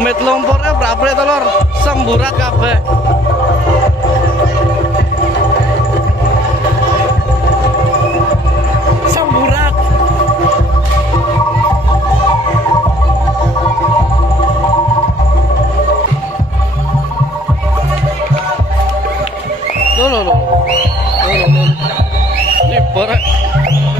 demit lumpurnya berapa telur? Semburat kabeh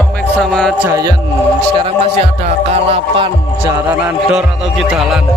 Aeromax sama Giant. Sekarang masih ada kalapan jaranan dor atau gidalan.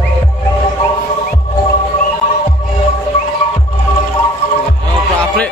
Pabrik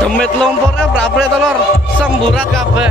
demit lumpurnya pabrik telur semburat kabeh.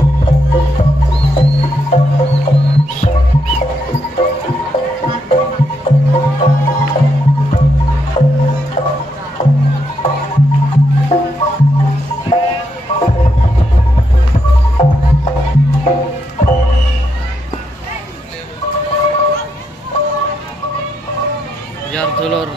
biar dulur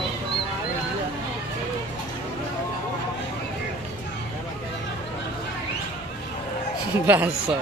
baso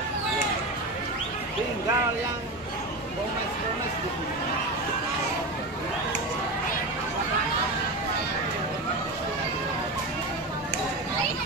tinggal yang gomes-gomes gitu.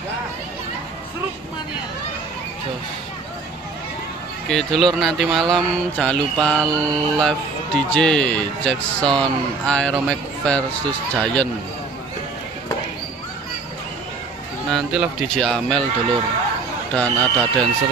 Ya, seruk mania. Jos. Oke dulur nanti malam. Jangan lupa live DJ Jackson Aeromax versus Giant. Nanti live DJ Amel dulur. Dan ada dancer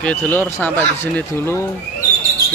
Oke dulur sampai di sini dulu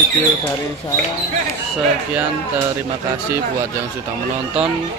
video dari saya. Sekian terima kasih buat yang sudah menonton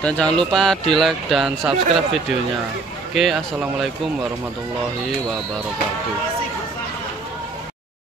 dan jangan lupa di like dan subscribe videonya. Oke, assalamualaikum warahmatullahi wabarakatuh.